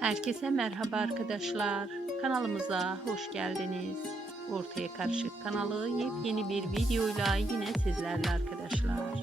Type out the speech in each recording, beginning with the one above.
Herkese merhaba arkadaşlar. Kanalımıza hoş geldiniz. Ortaya Karışık kanalı yepyeni bir videoyla yine sizlerle arkadaşlar.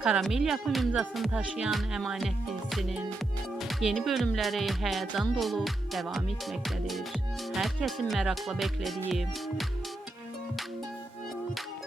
Karamel yapım imzasını taşıyan Emanet dizisinin yeni bölümleri heyecan dolu devam etmektedir. Herkesin merakla beklediği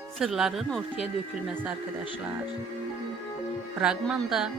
sırların ortaya dökülmesi arkadaşlar. Fragmanda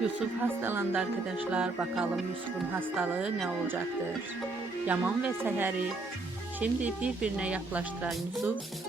Yusuf hastalandı arkadaşlar. Bakalım Yusuf'un hastalığı ne olacaktır? Yaman ve Seher'i şimdi birbirine yaklaştıran Yusuf.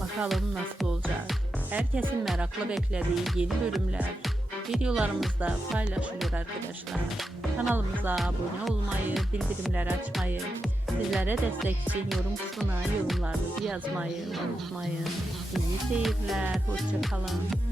Bakalım nasıl olacak? Herkesin merakla beklediği yeni bölümler videolarımızda paylaşılıyor arkadaşlar. Kanalımıza abone olmayı, bildirimleri açmayı, bizlere destek için yorum kısmına yorumlarınızı yazmayı unutmayın. İyi seyirler, hoşçakalın.